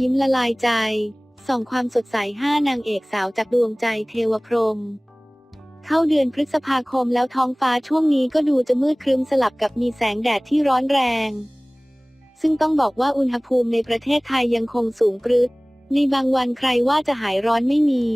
ยิ้มละลายใจ ส่องความสดใสห้านางเอกสาวจากดวงใจเทวพรหมเข้าเดือนพฤษภาคมแล้วท้องฟ้าช่วงนี้ก็ดูจะมืดครึ้มสลับกับมีแสงแดดที่ร้อนแรง ซึ่งต้องบอกว่าอุณหภูมิในประเทศไทยยังคงสูงปรึดในบางวันใครว่าจะหายร้อนไม่มี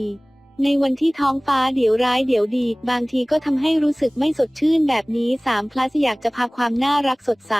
ในวันที่ท้องฟ้าเดี๋ยวร้ายเดี๋ยวดี บางทีก็ทำให้รู้สึกไม่สดชื่นแบบนี้สามพลัสอยากจะพาความน่ารักสดใส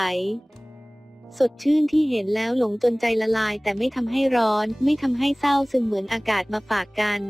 สดชื่นที่เห็นแล้วหลงจนใจละลาย แต่ไม่ทำให้ร้อน ไม่ทำให้เศร้าซึมเหมือนอากาศมาฝากกัน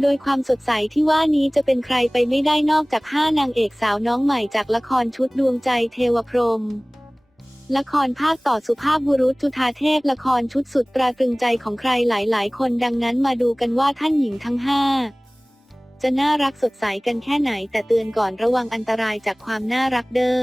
โดยความสดใสที่ว่านี้จะเป็นใครไปไม่ได้นอกจากห้านางเอกสาวน้องใหม่จากละครชุดดวงใจเทวพรหมละครภาคต่อสุภาพบุรุษจุธาเทพละครชุดสุดตราตรึงใจของใครหลายๆ คนดังนั้นมาดูกันว่าท่านหญิงทั้งห้าจะน่ารักสดใสกันแค่ไหนแต่เตือนก่อนระวังอันตรายจากความน่ารักเด้อ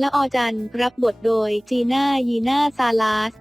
ละอจันทร์รับบทโดยจีน่ายีน่าซาลาส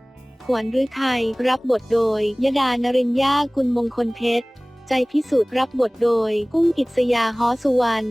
ขวัญฤทัยรับบทโดย ยดานรินยากุลมงคลเพชร ใจพิสูจน์รับบทโดย กุ้งอิสยาฮอสุวรรณ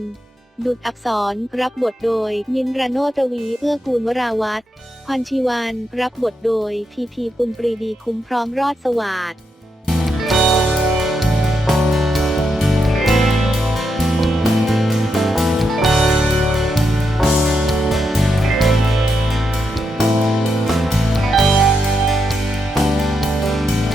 ดุดอักษรรับบทโดย ยินรโนตวีเอื้อกูลวราวัตรพรชีวันรับบทโดยพีพีปุณปรีดีคุ้มพร้อมรอดสวัสดิ